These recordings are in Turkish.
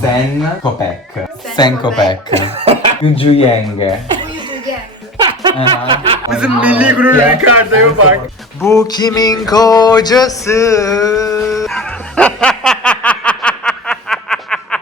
Sen Kopek. Sen Kopek. Yuju Yang. Bizim milli gurur Ya. Ricardo'ya bak. Bu kimin kocası?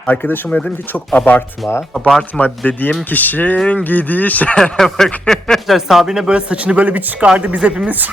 Arkadaşıma dedim ki çok abartma. Abartma dediğim kişinin giydiği şeye bakın. Sabrina böyle saçını böyle bir çıkardı biz hepimiz.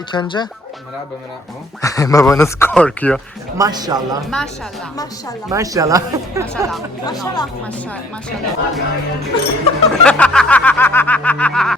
İlk önce Merhaba merhaba. baba nasıl korkuyor. Maşallah. Maşallah. Maşallah. Maşallah. Maşallah. Maşallah. Maşallah. Maşallah.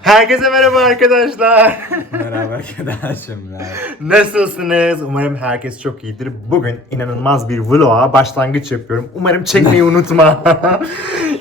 Herkese merhaba arkadaşlar. Merhaba arkadaşımlar. Nasılsınız? Umarım herkes çok iyidir. Bugün inanılmaz bir vloga başlangıç yapıyorum. Umarım çekmeyi unutma.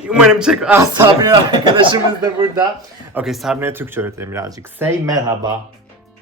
Umarım çek... Ah Sabri arkadaşımız da burada. Okey Sabri'ye Türkçe öğretelim birazcık. Say merhaba.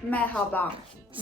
Merhaba.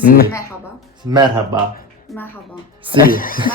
Merhaba. Merhaba. Merhaba. Si.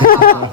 Merhaba.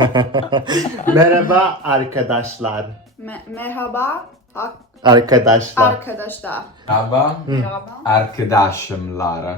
merhaba arkadaşlar. Me- merhaba. Ar- Arkadaşlar. arkadaşlar. Merhaba Merhaba. arkadaşımlar.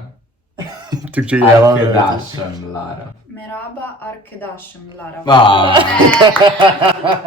Türkçeyi yalan öğretin. Arkadaşımlar. Merhaba arkadaşımlara. Vay.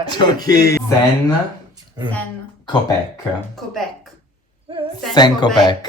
Çok iyi. Sen Sen Kopek. köpek. Sen Kopek.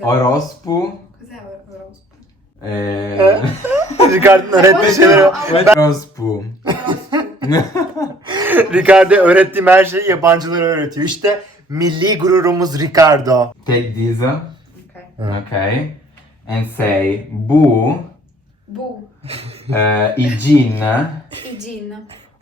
Orospu. Cos'è orospu? Eh, Ricardo'nun öğrettiği şeyleri... Orospu. Ricardo öğrettiğim her şeyi yabancılara öğretiyor. İşte milli gururumuz Ricardo. Take this. Ok. Okay. And say bu. Bu. Uh, Ijin. Ijin.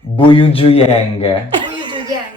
Buyuju Yang. Uyucu gang.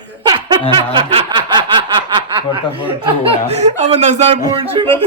Porta fortuna. Ama nazar boncuğuna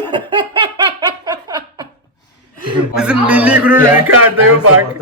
Bizim milli gurur Ricardo'ya bak.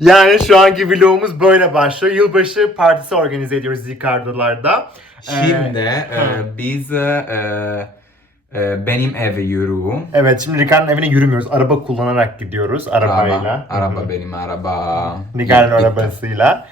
Yani şu anki vlogumuz böyle başlıyor. Yılbaşı partisi organize ediyoruz Ricardo'larda. Şimdi Ee, e, biz e, e, benim eve yürü. Evet şimdi Ricardo'nun evine yürümüyoruz. Araba kullanarak gidiyoruz arabayla. Araba, araba benim araba. Ricardo'nun arabasıyla.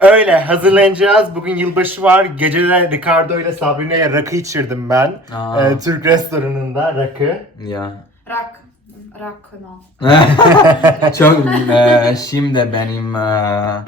Öyle hazırlanacağız. Bugün yılbaşı var. Geceler Ricardo ile Sabrine'ye rakı içirdim ben. Aa. Ee, Türk restoranında rakı. Ya. Rak. Rak no. çok e, şimdi benim e,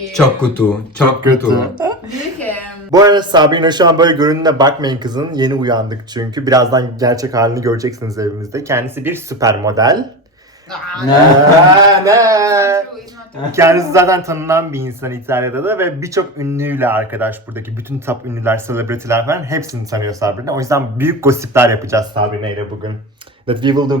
çok kötü. Çok kötü. kötü. Diyor ki Bu arada Sabrina şu an böyle görününe bakmayın kızın. Yeni uyandık çünkü. Birazdan gerçek halini göreceksiniz evimizde. Kendisi bir süper model. "Ah, Ne? Aa, ne? true, it's not true." Kendisi zaten tanınan bir insan İtalya'da da ve birçok ünlüyle arkadaş buradaki bütün top ünlüler, celebrity'ler falan hepsini tanıyor Sabrina. O yüzden büyük gossipler yapacağız Sabrina ile bugün. That we will do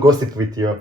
gossip with you.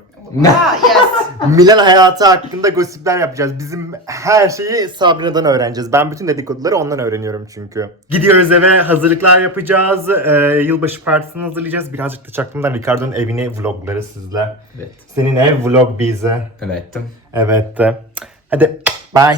Ah, yes. Milan hayatı hakkında gossipler yapacağız. Bizim her şeyi Sabrina'dan öğreneceğiz. Ben bütün dedikoduları ondan öğreniyorum çünkü. Gidiyoruz eve hazırlıklar yapacağız. Ee, yılbaşı partisini hazırlayacağız. Birazcık da çaktığımdan Ricardo'nun evine vlogları sizle. Evet. Senin ev vlog bize. Evet. Evet. Hadi bye.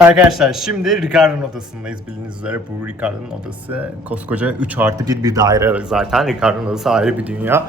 Arkadaşlar şimdi Ricardo'nun odasındayız bildiğiniz üzere. Bu Ricardo'nun odası koskoca 3 artı 1 bir daire zaten. Ricardo'nun odası ayrı bir dünya.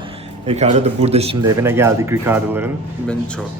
Ricardo da burada şimdi evine geldik Ricardo'ların. Ben çok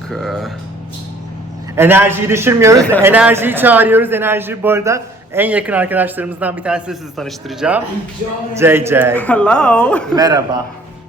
e, Enerjiyi düşürmüyoruz. Enerjiyi çağırıyoruz. Enerji bu arada en yakın arkadaşlarımızdan bir tanesiyle sizi tanıştıracağım. JJ. Hello. Merhaba.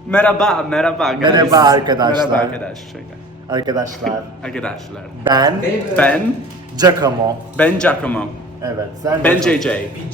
Merhaba, merhaba guys. Merhaba arkadaşlar. Merhaba arkadaşlar. Arkadaşlar. Arkadaşlar. Ben Ben, Giacomo. ben Giacomo. Evet. Sen Ben JJ.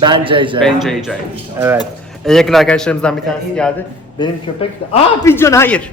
Ben JJ. Ben JJ. Evet. En yakın arkadaşlarımızdan bir tanesi geldi. Benim köpek de... Aa pigeon hayır.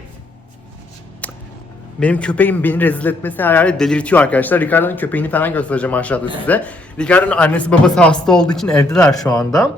Benim köpeğim beni rezil etmesi herhalde delirtiyor arkadaşlar. Ricardo'nun köpeğini falan göstereceğim aşağıda size. Ricardo'nun annesi babası hasta olduğu için evdeler şu anda.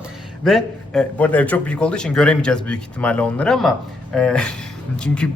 Ve e, bu arada ev çok büyük olduğu için göremeyeceğiz büyük ihtimalle onları ama e, çünkü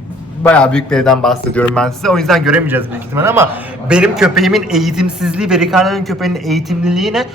bayağı büyük bir evden bahsediyorum ben size. O yüzden göremeyeceğiz büyük ihtimalle ama benim köpeğimin eğitimsizliği ve Ricardo'nun köpeğinin eğitimliliğine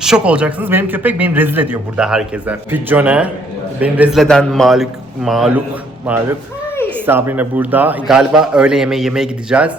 şok olacaksınız. Benim köpek beni rezil ediyor burada herkese. Pidjone, beni rezil eden maluk, maluk, maluk. Sabrina burada. Galiba öğle yemeği yemeye gideceğiz.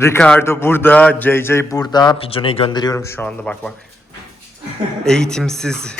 Ricardo burada, JJ burada. Pidjone'yi gönderiyorum şu anda bak bak. Eğitimsiz.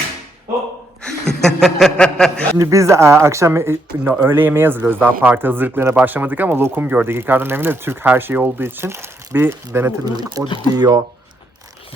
Şimdi biz e, akşam e, no, öğle yemeği hazırlıyoruz. Daha parti hazırlıklarına başlamadık ama lokum gördük. Ricardo'nun evinde Türk her şey olduğu için bir denetelim dedik. O diyor.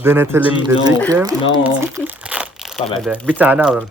Denetelim dedik. No. Hadi bir tane alın.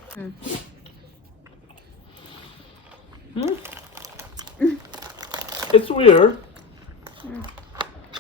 It's weird.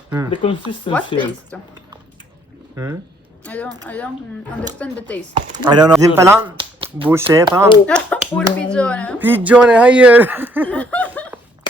The What consistency. taste? Hı? I don't, I don't understand the taste. I don't know. Bizim falan bu şeye falan. Pur pigione. Pigeon hayır.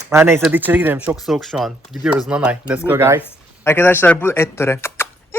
Her neyse hadi içeri gidelim. Çok soğuk şu an. Gidiyoruz Nanay. Let's go guys. Arkadaşlar bu Ettore.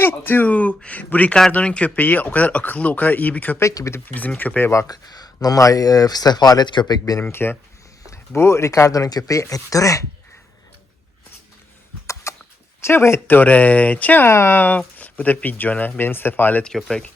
Ettu. Bu Ricardo'nun köpeği o kadar akıllı, o kadar iyi bir köpek ki bizim köpeğe bak. Nanay e, sefalet köpek benimki. Bu Ricardo'nun köpeği Ettore. Ciao Ettore. Ciao. Bu da Pigeon'e. Benim sefalet köpek.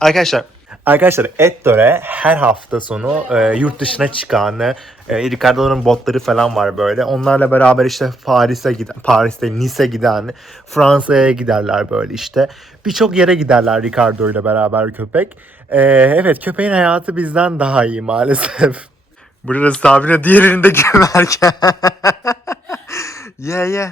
Arkadaşlar Arkadaşlar Ettore her hafta sonu e, yurt dışına çıkan e, Ricardo'nun botları falan var böyle. Onlarla beraber işte Paris'e giden, Paris'te Nice giden, Fransa'ya giderler böyle işte. Birçok yere giderler Ricardo ile beraber köpek. E, evet köpeğin hayatı bizden daha iyi maalesef. Burada Sabrina diğer elinde gömerken. yeah yeah.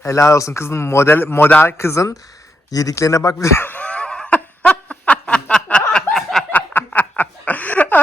Helal olsun kızın model model kızın yediklerine bak.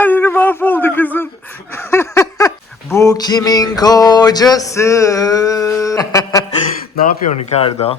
Her yeri mahvoldu kızım. Bu kimin kocası? ne yapıyorsun Ricardo?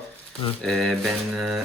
Ee, ben e,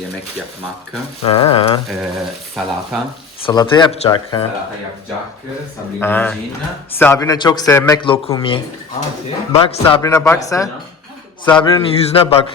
yemek yapmak, Ha, e, salata, salata yapacak. Ha. salata yapacak, Ha. Sabrina için. Sabrina çok sevmek lokumi. Hadi. Bak Sabrina bak sen. Sabrina'nın yüzüne bak.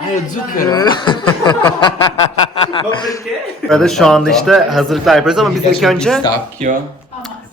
Eh, zucchero. Ma perché? Burada şu anda işte hazırlıklar yapıyoruz ama biz ilk önce pistacchio.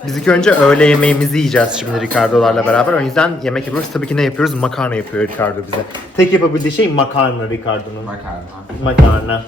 biz ilk önce öğle yemeğimizi yiyeceğiz şimdi Ricardo'larla beraber. O yüzden yemek yapıyoruz. Tabii ki ne yapıyoruz? Makarna yapıyor Ricardo bize. Tek yapabildiği şey makarna Ricardo'nun. Makarna. Makarna.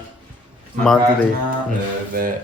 Mantı değil. Makarna e, ve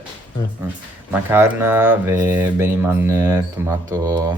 makarna ve benim anne tomato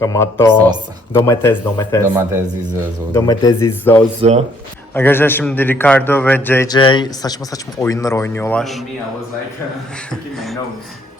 Tomato. Sos. Domates, domates. domatesi sosu. Domates sosu. Arkadaşlar şimdi Ricardo ve JJ saçma saçma oyunlar oynuyorlar.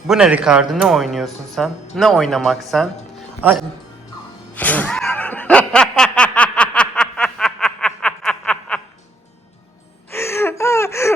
Bu ne Ricardo? Ne oynuyorsun sen? Ne oynamak sen? Ay.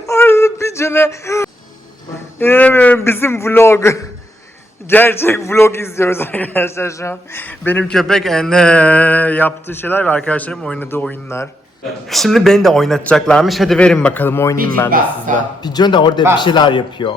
Orada bir cene. İnanamıyorum bizim vlog. Gerçek vlog izliyoruz arkadaşlar şu an. Benim köpek ene yaptığı şeyler ve arkadaşlarım oynadığı oyunlar. Şimdi beni de oynatacaklarmış. Hadi verin bakalım oynayayım ben de Pigeon sizle. basta. Pigeon da orada bir Basta. şeyler yapıyor.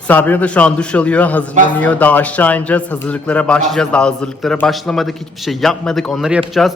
Sabrina da şu an duş alıyor, hazırlanıyor. Daha aşağı ineceğiz, hazırlıklara başlayacağız. Daha hazırlıklara başlamadık, hiçbir şey yapmadık. Onları yapacağız.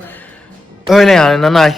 Öyle yani nanay.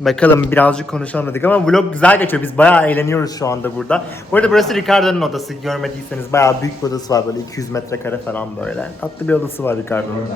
Bakalım birazcık konuşalım dedik ama vlog güzel geçiyor. Biz bayağı eğleniyoruz şu anda burada. Bu arada burası Ricardo'nun odası. Görmediyseniz bayağı büyük bir odası var böyle 200 metrekare falan böyle. Tatlı bir odası var Ricardo'nun.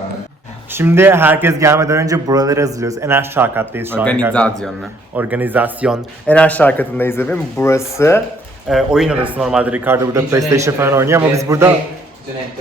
Şimdi herkes gelmeden önce buraları hazırlıyoruz. En aşağı kattayız şu an. Organizasyon. Organizasyon. En aşağı katındayız efendim. Burası e, oyun odası normalde Ricardo burada PlayStation falan oynuyor ama biz burada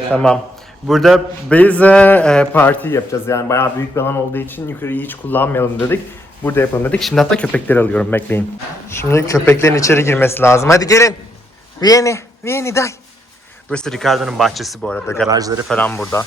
tamam. Burada biz e, e, parti yapacağız yani bayağı büyük bir alan olduğu için yukarıyı hiç kullanmayalım dedik. Burada yapalım dedik. Şimdi hatta köpekleri alıyorum bekleyin. Şimdi köpeklerin içeri girmesi lazım. Hadi gelin. Vieni, vieni day. Burası Ricardo'nun bahçesi bu arada. Garajları falan burada.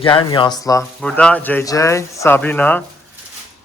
Gelmiyor asla. Burada JJ, Sabrina,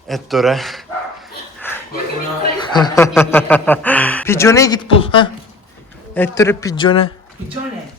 Ettore. Pigeon'e git bul. Ha. Ettore Pigeon'e. Pigione.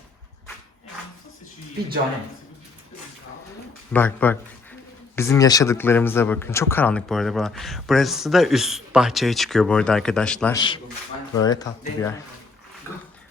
Bak bak. Bizim yaşadıklarımıza bakın. Çok karanlık bu arada buralar. Burası da üst bahçeye çıkıyor bu arada arkadaşlar. Böyle tatlı bir yer.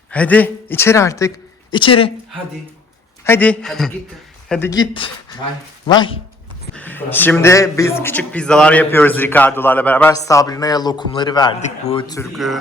Hadi içeri artık. İçeri. Hadi. Hadi. Hadi git. Hadi git. Vay. Şimdi biz küçük pizzalar yapıyoruz Ricardo'larla beraber. Sabrina'ya lokumları verdik bu türkü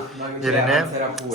yerine.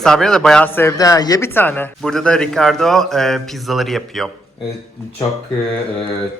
Sabrina da bayağı sevdi. Ha, ye bir tane. Burada da Ricardo e, pizzaları yapıyor. E, Çok e,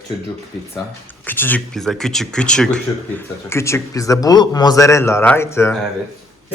çocuk pizza. Küçücük pizza, küçük küçük. Küçük pizza çok. Küçük pizza. Bu mozzarella, right? Evet.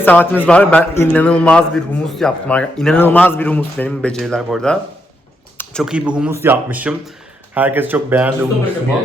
Saatimiz var. Ben inanılmaz bir humus yaptım. İnanılmaz bir humus benim beceriler bu arada. Çok iyi bir humus yapmışım. Herkes çok beğendi humusumu.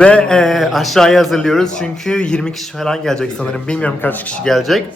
Ve e, aşağıya hazırlıyoruz çünkü 20 kişi falan gelecek sanırım. Bilmiyorum kaç kişi gelecek.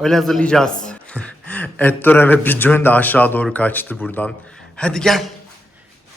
Öyle hazırlayacağız. Ettore ve Pigeon de aşağı doğru kaçtı buradan. Hadi gel.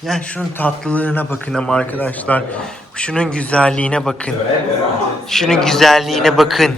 Gel şunun tatlılığına bakın ama arkadaşlar. Şunun güzelliğine bakın. Şunun güzelliğine bakın.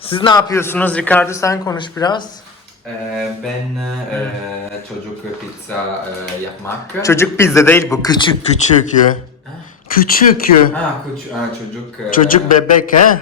Siz ne yapıyorsunuz? Ricardo sen konuş biraz. Ee, ben e, çocuk pizza e, yapmak. Çocuk pizza değil bu. Küçük küçük. Küçük. Ha, kuç- ha, çocuk. e, Çocuk bebek he? Ha,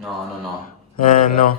no, no, no. He no.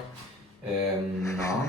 Ehm, no.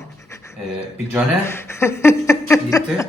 Eh, Pigione? Gitti.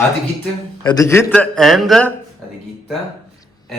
Hadi gitti. Hadi git de and Hadi gitti.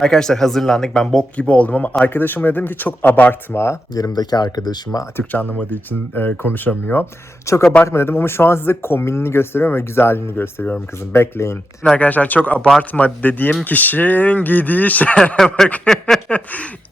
Arkadaşlar hazırlandık. Ben bok gibi oldum ama arkadaşıma dedim ki çok abartma. Yanımdaki arkadaşıma. Türkçe anlamadığı için e, konuşamıyor. Çok abartma dedim ama şu an size kombinini gösteriyorum ve güzelliğini gösteriyorum kızım. Bekleyin. Arkadaşlar çok abartma dediğim kişinin giydiği şeye bakın.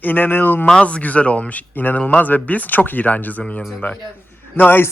İnanılmaz güzel olmuş. İnanılmaz ve biz çok iğrenciz onun yanında. No, ay,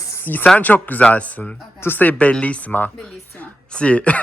sen çok güzelsin. Okay. Tu sei bellissima. Bellissima. Si.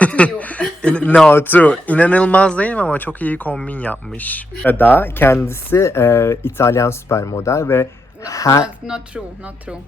No true. İnanılmaz değil mi ama çok iyi kombin yapmış. Da kendisi e, İtalyan süper model ve No, Ha- not, not true. Not true.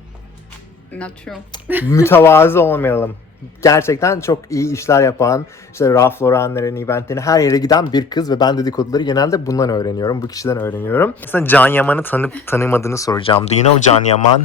Not true. mütevazı olmayalım. Gerçekten çok iyi işler yapan, işte Ralph Lauren'lerin, eventlerine her yere giden bir kız ve ben dedikoduları genelde bundan öğreniyorum, bu kişiden öğreniyorum. Sana Can Yaman'ı tanıp tanımadığını soracağım. Do you know Can Yaman?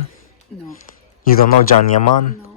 No. You don't know Can Yaman? No.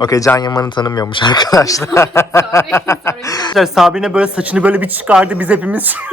Okay, Can Yaman'ı tanımıyormuş arkadaşlar. Sorry. Sorry. Arkadaşlar Sabrina böyle saçını böyle bir çıkardı biz hepimiz.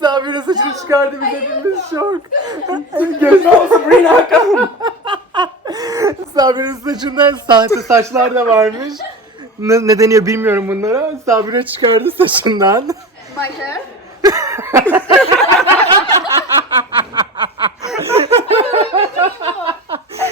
Sabrina saçını çıkardı biz hepimiz şok. Gözüm Sabrina Sabrina'nın saçında sahte saçlar da varmış. Ne, ne deniyor bilmiyorum bunlara. Sabrina çıkardı saçından. My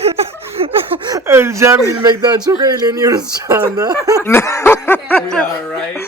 Öleceğim gülmekten çok eğleniyoruz şu anda. Yeah, right.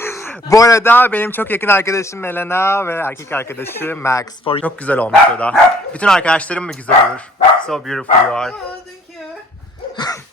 Bu arada benim çok yakın arkadaşım Melena ve erkek arkadaşım Max. For çok güzel olmuş o da. Bütün arkadaşlarım mı güzel olur? So beautiful you are.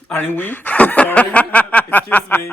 Aren't we? Sorry. Excuse me.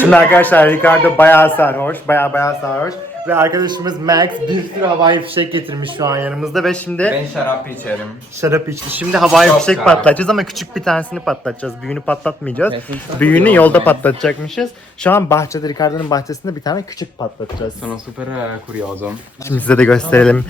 Şimdi arkadaşlar Ricardo bayağı sarhoş, bayağı bayağı sarhoş. Ve arkadaşımız Max bir sürü havai fişek getirmiş şu an yanımızda ve şimdi Ben şarap içerim. şarap içti. Şimdi havai Çok fişek şarap. patlatacağız ama küçük bir tanesini patlatacağız. Büyüğünü patlatmayacağız. Kesinlikle. Büyüğünü yolda patlatacakmışız. Şu an bahçede Ricardo'nun bahçesinde bir tane küçük patlatacağız. Sono super eh, curioso. Şimdi size de gösterelim.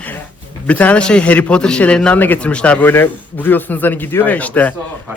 Bir tane şey Harry Potter şeylerinden de getirmişler böyle vuruyorsunuz hani gidiyor ya işte.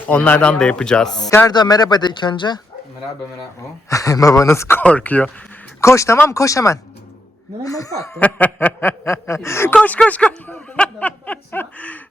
Onlardan da yapacağız. Ricardo merhaba de ilk önce. Merhaba, merhaba. Babanız korkuyor. Koş tamam koş hemen. koş koş koş.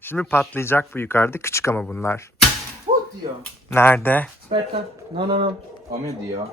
Şimdi patlayacak bu yukarıda. Küçük ama bunlar. Nerede? Aspetta. No, no, no. Oh mio dio.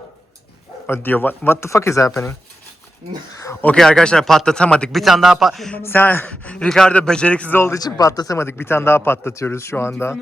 O diyor what, what the fuck is happening? Okey arkadaşlar patlatamadık. Bir tane daha pat... Sen Ricardo beceriksiz olduğu için patlatamadık. Bir tane daha patlatıyoruz şu anda.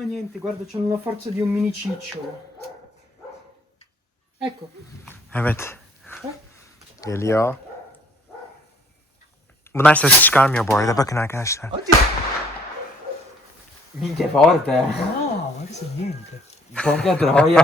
Ecco, Evet. Geliyor. Bunlar ses çıkarmıyor bu arada. Bakın arkadaşlar. Minchia forte. no, questo è niente. Porca troia.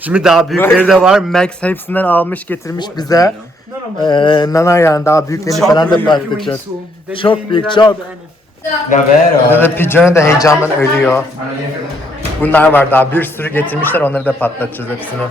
Şimdi daha büyükleri de var. Max hepsinden almış getirmiş bize. Ma Ee, Nana yani daha büyüklerini falan da devi Çok büyük, çok. Davvero? Burada da Pigeon'u da heyecandan ölüyor. Bunlar var daha bir sürü getirmişler onları da patlatacağız hepsini.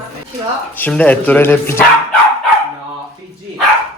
Şimdi Ettore ile PG.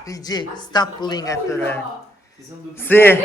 PG, stop bullying Ettore. Si.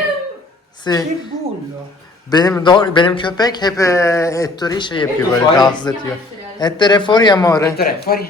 Si. Bullo. Benim doğru, benim köpek hep e, Ettore'yi şey yapıyor böyle rahatsız ediyor. Ettore fuori amore. Ettore, fuori.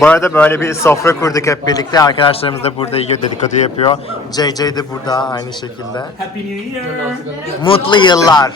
Bu arada böyle bir sofra kurduk hep birlikte. Arkadaşlarımız da burada yiyor, dedikodu yapıyor. JJ de burada aynı şekilde. Happy New Year! Mutlu yıllar.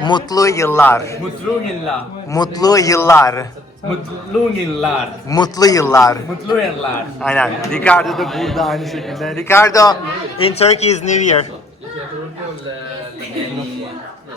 Mutlu yıllar. Mutlugilla. Mutlu yıllar. Mutlugillar. Mutlu yıllar. Mutlugillar. Aynen. Ricardo da burada aynı şekilde. Ricardo, in Turkey is New Year.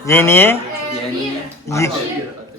Yeni? Yeni.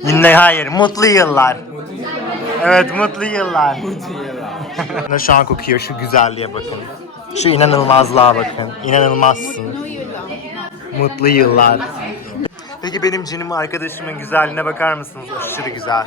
Yine hayır. Mutlu yıllar. Evet, mutlu yıllar. Şu an kokuyor. Şu güzelliğe bakın. Şu inanılmazlığa bakın. İnanılmazsın. Mutlu yıllar. Peki benim canım arkadaşımın güzelliğine bakar mısınız? Aşırı güzel.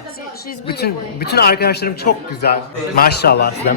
Bütün bütün arkadaşlarım çok güzel. Maşallah size.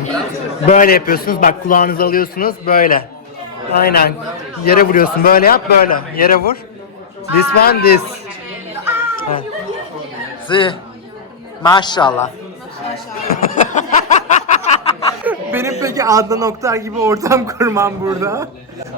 Böyle yapıyorsunuz. Bak kulağınızı alıyorsunuz. Böyle. Aynen. Yere vuruyorsun. Böyle yap. Böyle. Yere vur. This one this. Ha. Si. Maşallah. benim Peki Adnan Oktar gibi ortam kurmam burada.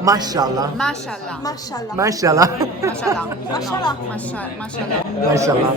Maşallah. Mashallah. Mashallah. Maşallah. Mashallah. Mashallah. Mashallah. Maşallah.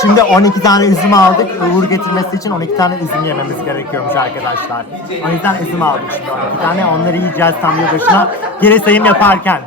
Şimdi 12 tane üzüm aldık. Uğur getirmesi için 12 tane üzüm yememiz gerekiyormuş arkadaşlar. O yüzden üzüm aldık şimdi 12 tane. Onları yiyeceğiz tam yılbaşına. Geri sayım yaparken.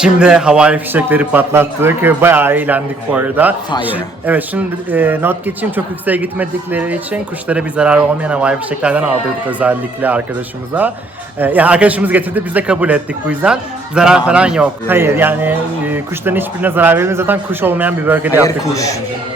Şimdi havai fişekleri patlattık. Bayağı eğlendik bu arada. Fire. Evet şimdi e, not geçeyim çok yükseğe gitmedikleri için kuşlara bir zarar olmayan havai fişeklerden aldırdık özellikle arkadaşımıza. E, yani arkadaşımız getirdi biz de kabul ettik bu yüzden. Zarar falan yok. Hayır yani e, kuşların hiçbirine zarar verilmez zaten kuş olmayan bir bölgede Hayır, yaptık. kuş.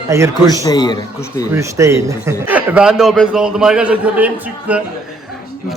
Hayır kuş. değil. Kuş değil. Kuş değil. ben de obez oldum arkadaşlar köpeğim çıktı.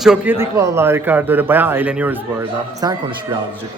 Çok yedik vallahi Ricardo öyle bayağı eğleniyoruz bu arada. Sen konuş birazcık.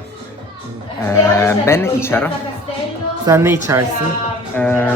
Ee, ben içerim. Sen ne içersin? Ee,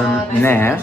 ne?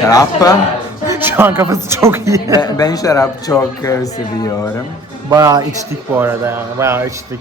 Şarap. Şu an kafası çok iyi. Ee, ben şarap çok e, seviyorum. Bayağı içtik bu arada yani. Bayağı içtik.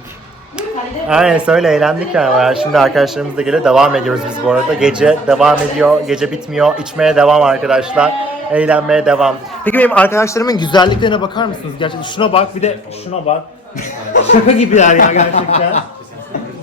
Neyse öyle eğlendik yani bayağı. Şimdi arkadaşlarımız da geliyor. Devam ediyoruz biz bu arada. Gece devam ediyor. Gece bitmiyor. İçmeye devam arkadaşlar. Eğlenmeye devam. Peki benim arkadaşlarımın güzelliklerine bakar mısınız? Gerçekten şuna bak bir de şuna bak. Şaka gibiler ya gerçekten.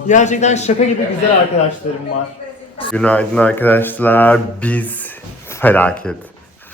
Gerçekten şaka gibi güzel arkadaşlarım var. Günaydın arkadaşlar. Biz felaket.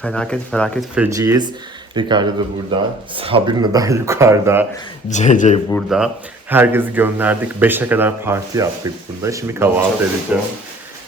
Felaket felaket feciyiz. Ricardo da burada. Sabrina da yukarıda. JJ burada. Herkesi gönderdik. 5'e kadar parti yaptık burada. Şimdi kahvaltı edeceğim.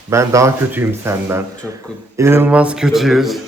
Ben daha kötüyüm senden. Çok kötü. İnanılmaz kötüyüz.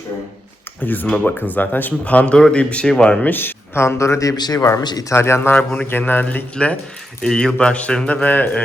Yüzüme bakın zaten. Şimdi Pandora diye bir şey varmış. Pandora diye bir şey varmış. İtalyanlar bunu genellikle e, yılbaşlarında ve e,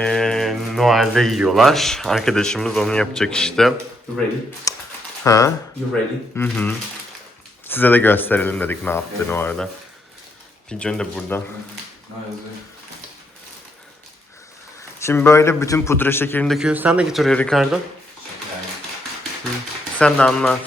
Noel'de yiyorlar. Arkadaşımız onu yapacak işte. You ready? Ha? You ready? Size de gösterelim dedik ne yaptığını orada. Pigeon de burada. Şimdi böyle bütün pudra şekerini döküyoruz. Sen de git oraya Ricardo. Hı, Sen de anla.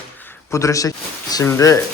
Pudra şeker. Şimdi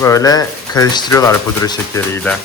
böyle karıştırıyorlar pudra şekeriyle.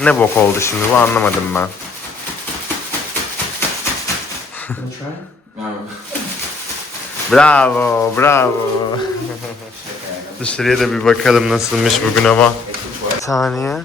Ne bok oldu şimdi bu anlamadım ben. Bravo, bravo. Dışarıya da bir bakalım nasılmış bugün hava. Saniye.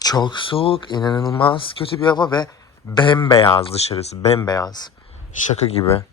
Çok soğuk, inanılmaz kötü bir hava ve bembeyaz dışarısı, bembeyaz. Şaka gibi.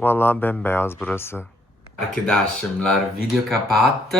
Vallahi bembeyaz burası. Arkadaşımlar video kapat.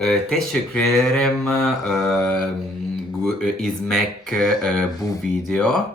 Ee, teşekkür ederim ee, e, izlemek e, bu video.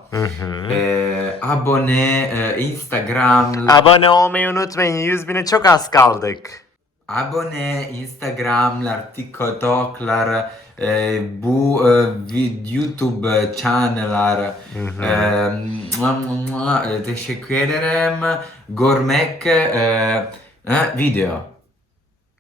Ee, abone e, Instagram Abone olmayı unutmayın. 100 bine çok az kaldık. abone Instagram'lar, TikTok'lar, e, bu e, YouTube channel'lar. E, teşekkür ederim. Görmek e, e, video.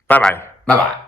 Bye bye. Bye bye.